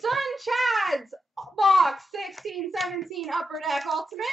Done Chads box 1617 Upper Deck Ultimate.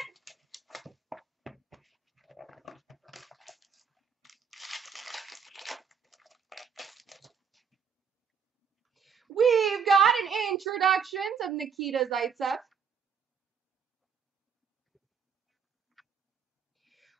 We've got an introduction of Nikita Zaitsev.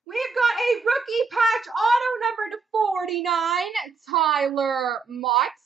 We've got a rookie patch auto number to 49, Tyler Motte.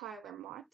Tyler Motte.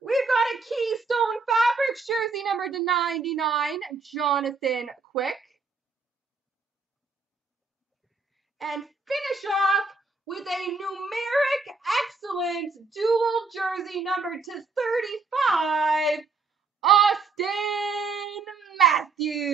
We've got a Keystone Fabrics jersey number to 99, Jonathan Quick. And finish off with a numeric excellence dual jersey number to 35, Auston Matthews.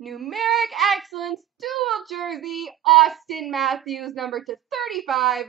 Numeric excellence dual jersey, Auston Matthews, number to 35.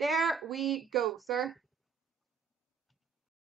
There we go, sir.